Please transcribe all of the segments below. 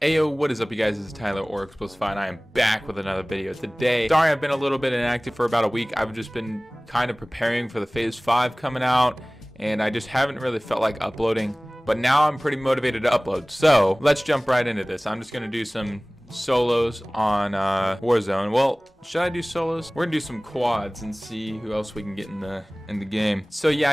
Ayo, what is up you guys? This is Tyler or Xplicify and I am back with another video today. Sorry I've been a little bit inactive for about a week. I've just been kind of preparing for the FaZe 5 coming out and I just haven't really felt like uploading. But now I'm pretty motivated to upload. So let's jump right into this. I'm just going to do some solos on uh, Warzone. Well, should I do solos? We're gonna do some quads and see who else we can get in the in the game. So yeah,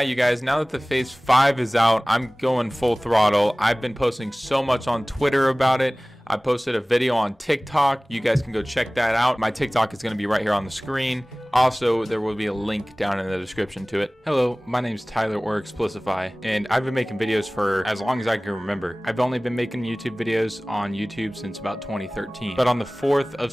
you guys, now that the FaZe five is out, I'm going full throttle. I've been posting so much on Twitter about it. I posted a video on TikTok. You guys can go check that out. My TikTok is going to be right here on the screen. Also, there will be a link down in the description to it. Hello, my name is Tyler or Xplicify, and I've been making videos for as long as I can remember. I've only been making YouTube videos on YouTube since about 2013. But on the 4th of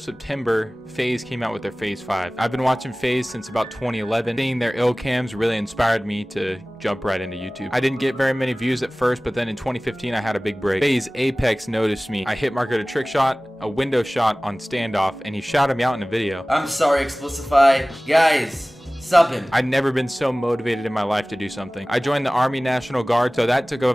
September, FaZe came out with their FaZe 5. I've been watching FaZe since about 2011. Seeing their ill cams really inspired me to jump right into YouTube. I didn't get very many views at first, but then in 2015, I had a big break. FaZe Apex noticed me. I hit Marco a trick shot, a window shot on standoff, and he shouted me out in a video. I'm sorry, Xplicify. Guys, Sub him. I'd never been so motivated in my life to do something. I joined the Army National Guard, so that took up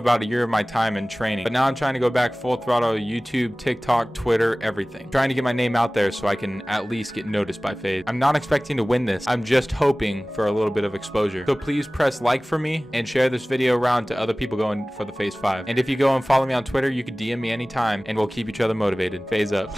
about a year of my time in training. But now I'm trying to go back full throttle YouTube, TikTok, Twitter, everything. trying to get my name out there so I can at least get noticed by FaZe. I'm not expecting to win this. I'm just hoping for a little bit of exposure. So please press like for me and share this video around to other people going for the FaZe 5. And if you go and follow me on Twitter, you can DM me anytime and we'll keep each other motivated. FaZe up.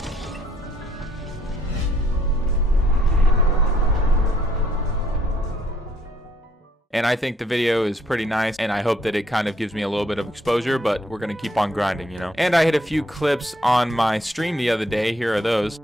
And I think the video is pretty nice and I hope that it kind of gives me a little bit of exposure but we're gonna keep on grinding you know and I hit a few clips on my stream the other day here are those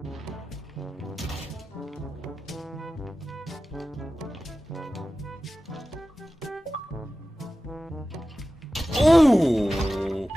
Ooh!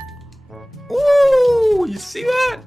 Ooh! You see that?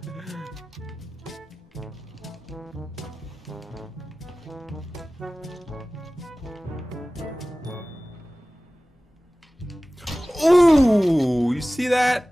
See that?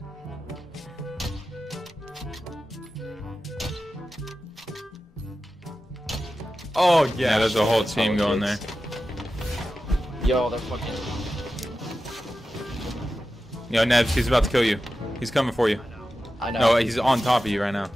Oh yeah, yeah there's a whole team going there. Yo, they're fucking. Yo, Nevs, he's about to kill you. He's coming for you. I know. No, he's on top of you right now.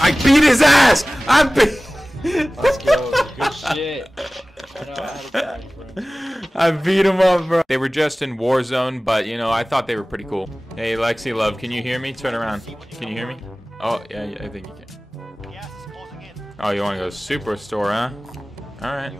I beat his ass! I beat. Let's go. Good shit. I, beat him up, bro. They were just in Warzone, but, you know, I thought they were pretty cool. Hey, Lexi Love, can you hear me? Turn around. Can you hear me? Oh, yeah, yeah I think you can. Oh, you want to go Superstore, huh? Alright.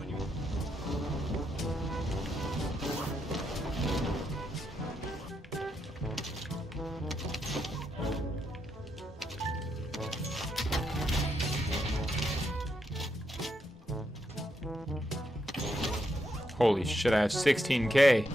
Holy shit, I have 16k.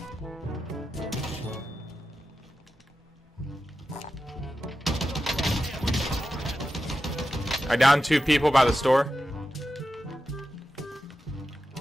I downed two people by the store.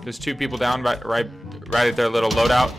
There's two people down right, right, right at their little loadout.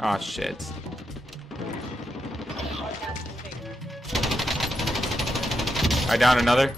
Oh shit. I down another.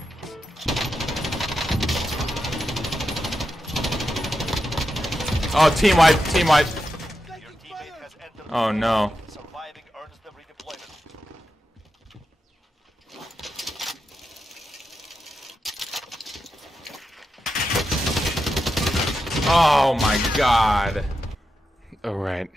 Oh, team wipe, team wipe. Oh no. Oh my god. Alright.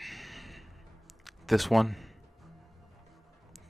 This one.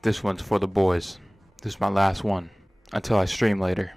This one's for the boys. This is my last one. Until I stream later.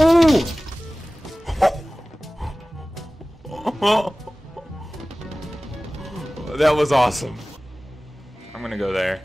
Ooh! that was awesome. I'm gonna go there.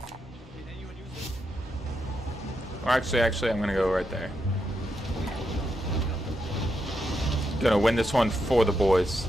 Or actually, actually, I'm gonna go right there. Gonna win this one for the boys.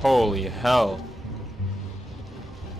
Holy hell.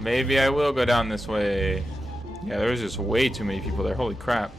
Maybe I will go down this way. Yeah, there's just way too many people there. Holy crap.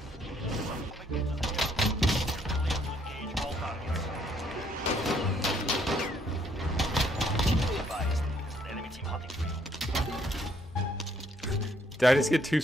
Did I just get two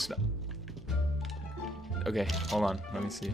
Okay, hold on. Let me see.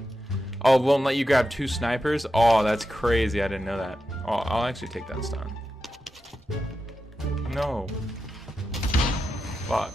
Oh, won't let you grab two snipers? Oh, that's crazy. I didn't know that. Oh, I'll actually take that stun. No. Fuck.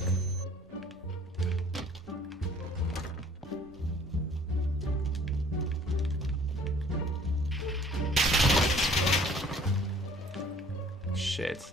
Shit.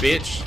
Bitch.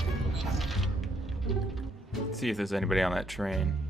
Let's see if there's anybody on that train.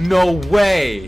No way!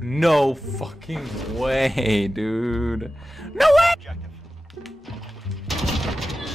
No fucking way, dude. No way!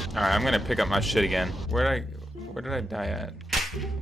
Alright, I'm gonna pick up my shit again. Where did I where did I die at?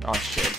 Oh shit.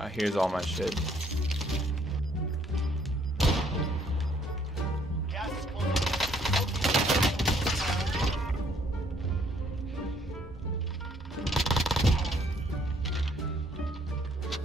Uh, here's all my shit.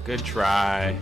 Good try.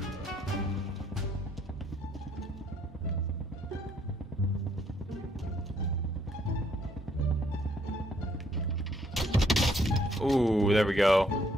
Ooh, there we go.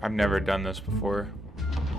I've never done this before.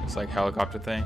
It's like helicopter thing.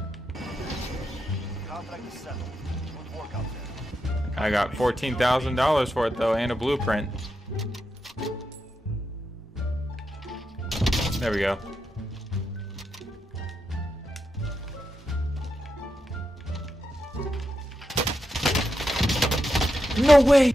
I got $14,000 for it though and a blueprint. There we go. No way!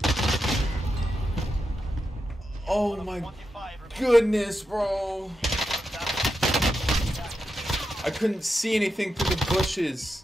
Oh my goodness, bro. I couldn't see anything through the bushes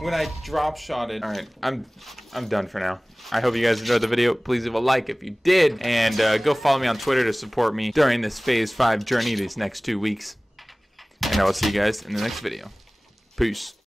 when I drop shot it. All right, I'm I'm done for now. I hope you guys enjoyed the video. Please leave a like if you did, and uh, go follow me on Twitter to support me during this FaZe 5 journey these next two weeks. And I will see you guys in the next video. Peace.